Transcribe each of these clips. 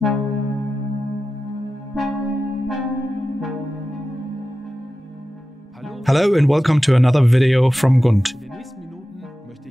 Hello and welcome to another video from GUNT.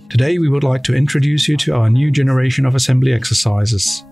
Today we would like to introduce you to our new generation of assembly exercises.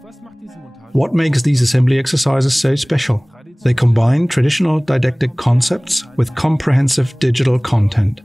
What makes these assembly exercises so special? They combine traditional didactic concepts with comprehensive digital content.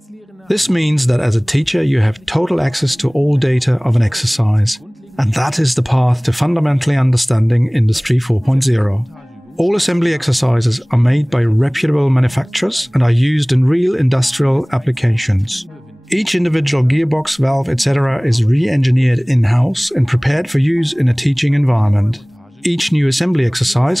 This means that as a teacher you have total access to all data of an exercise. And that is the path to fundamentally understanding Industry 4.0. All assembly exercises are made by reputable manufacturers and are used in real industrial applications. Each individual gearbox, valve, etc. is re-engineered in-house and prepared for use in a teaching environment. Each new assembly exercise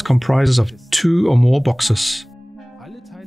comprises of two or more boxes.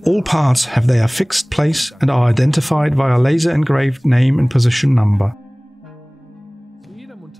All parts have their fixed place and are identified via laser engraved name and position number.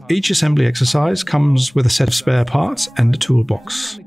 Each assembly exercise comes with a set of spare parts and a toolbox.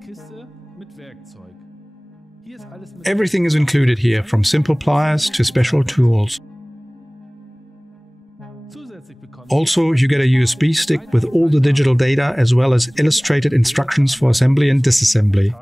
Everything is included here, from simple pliers to special tools. Also, you get a USB stick with all the digital data as well as illustrated instructions for assembly and disassembly.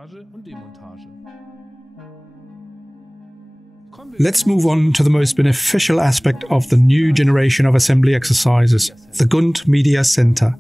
Let's move on to the most beneficial aspect of the new generation of assembly exercises, the GUNT Media Center.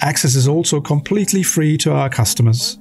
Access is also completely free to our customers.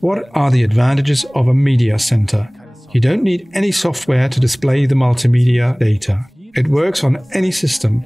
What are the advantages of a media center? You don't need any software to display the multimedia data. It works on any system.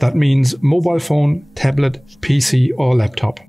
That means mobile phone, tablet, PC or laptop.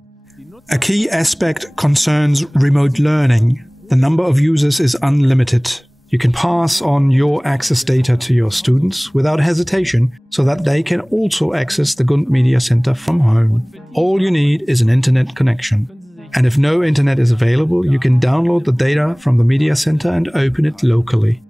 A key aspect concerns remote learning. The number of users is unlimited. You can pass on your access data to your students without hesitation so that they can also access the GUNT Media Center from home. All you need is an internet connection. And if no internet is available, you can download the data from the Media Center and open it locally.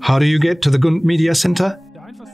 How do you get to the GUNT Media Center?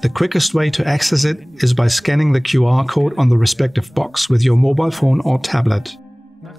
The quickest way to access it is by scanning the QR code on the respective box with your mobile phone or tablet.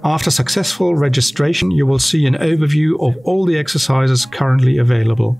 After successful registration, you will see an overview of all the exercises currently available.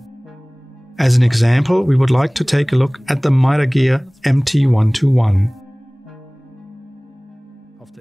As an example, we would like to take a look at the MITRE Gear MT121.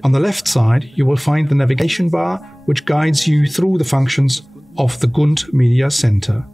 On the left side, you will find the navigation bar, which guides you through the functions of the GUNT Media Center.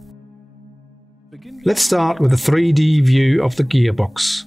Let's start with a 3D view of the gearbox.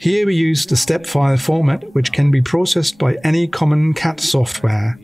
Here we use the step file format, which can be processed by any common CAD software.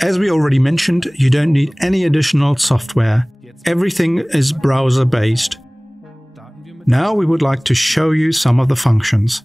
As we already mentioned, you don't need any additional software. Everything is browser-based. Now we would like to show you some of the functions.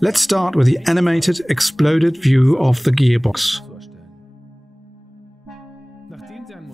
Let's start with the animated exploded view of the gearbox.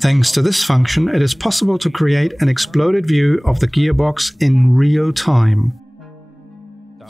Thanks to this function, it is possible to create an exploded view of the gearbox in real time.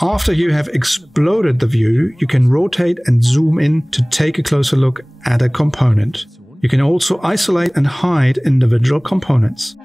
After you have exploded the view, you can rotate and zoom in to take a closer look at a component. You can also isolate and hide individual components.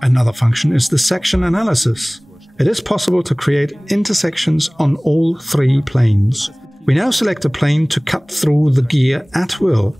Another function is the section analysis. It is possible to create intersections on all three planes. We now select a plane to cut through the gear at will.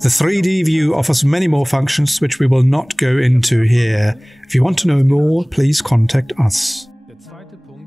The 3D view offers many more functions which we will not go into here. If you want to know more, please contact us.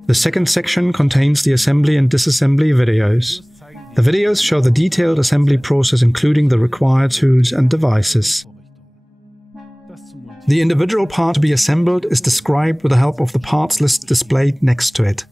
The second section contains the assembly and disassembly videos. The videos show the detailed assembly process including the required tools and devices. The individual part to be assembled is described with the help of the parts list displayed next to it.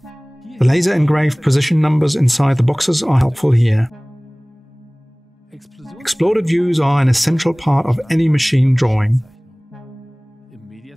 The laser engraved position numbers inside the boxes are helpful here. Exploded views are an essential part of any machine drawing.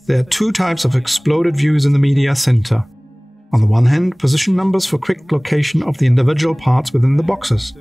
There are two types of exploded views in the media center. On the one hand, position numbers for quick location of the individual parts within the boxes.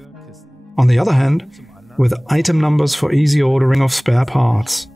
On the other hand, with item numbers for easy ordering of spare parts.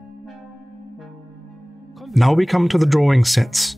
Now we come to the drawing sets.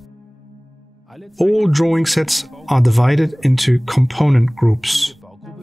All drawing sets are divided into component groups.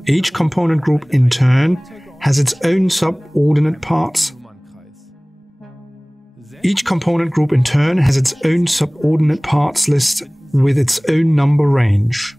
Each component group in turn has its own subordinate parts. Each component group in turn has its own subordinate parts list with its own number range.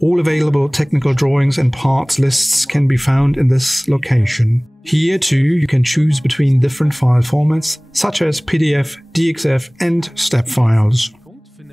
All available technical drawings and parts lists can be found in this location. Here too, you can choose between different file formats such as PDF, DXF, and STEP files.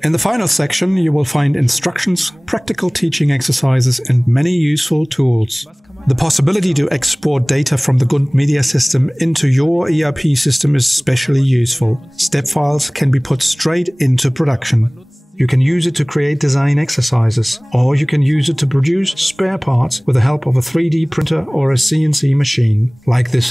In the final section, you will find instructions, practical teaching exercises, and many useful tools. The possibility to export data from the GUNT media system into your ERP system is especially useful. STEP files can be put straight into production. You can use it to create design exercises, or you can use it to produce spare parts with the help of a 3D printer or a CNC machine, like this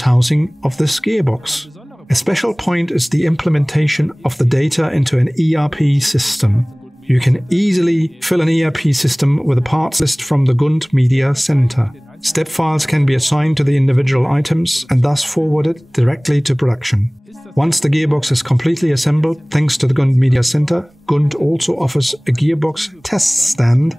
housing of this gearbox. A special point is the implementation of the data into an ERP system. You can easily fill an ERP system with a parts list from the GUNT Media Center. Step files can be assigned to the individual items and thus forwarded directly to production. Once the gearbox is completely assembled, thanks to the GUNT Media Center, GUNT also offers a gearbox test stand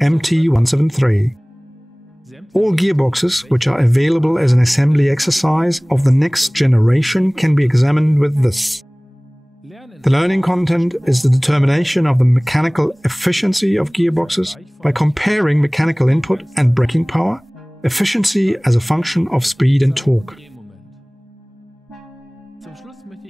MT173. All gearboxes, which are available as an assembly exercise of the next generation, can be examined with this. The learning content is the determination of the mechanical efficiency of gearboxes by comparing mechanical input and braking power, efficiency as a function of speed and torque.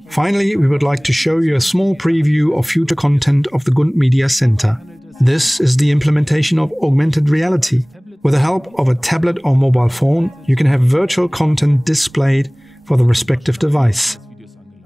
Finally, we would like to show you a small preview of future content of the GUNT Media Center. This is the implementation of augmented reality. With the help of a tablet or mobile phone, you can have virtual content displayed for the respective device.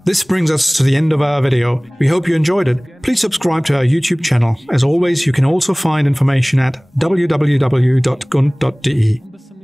This brings us to the end of our video. We hope you enjoyed it. Please subscribe to our YouTube channel. As always, you can also find information at www.gunt.de.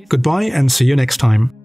Goodbye and see you next time.